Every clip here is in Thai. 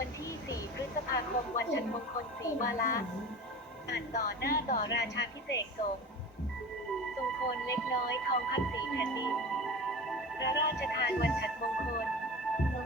วันที่ 4 พฤษภาคม วันฉันมงคลศรีวาระอ่านต่อหน้าต่อราชาพิเศษสงทรงโคนเล็กน้อยทองพันสีแผ่นดิน พระราชทานวันฉันมงคล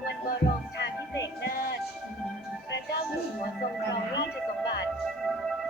วันบรมชาพิเศษนาถพระเจ้าอยู่หัวทรงครองราชสมบัติ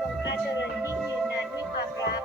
ทรงพระเจริญยิ่งยืนนานด้วยความรัก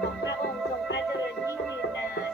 ของพระองค์ทรงพระเจริญยิ่งยืนนาน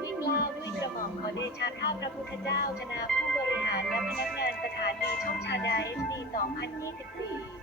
ด้วยเกล้าวด้วยกระหม่อมขอเดชะข้าพระพุทธเจ้าชนะผู้ารและพนักงานสถานีช่องชาดา SD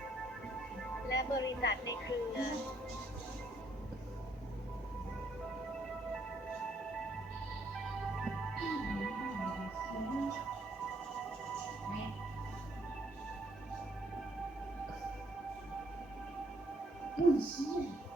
2024 และบริษัทในเครือ嗯，是。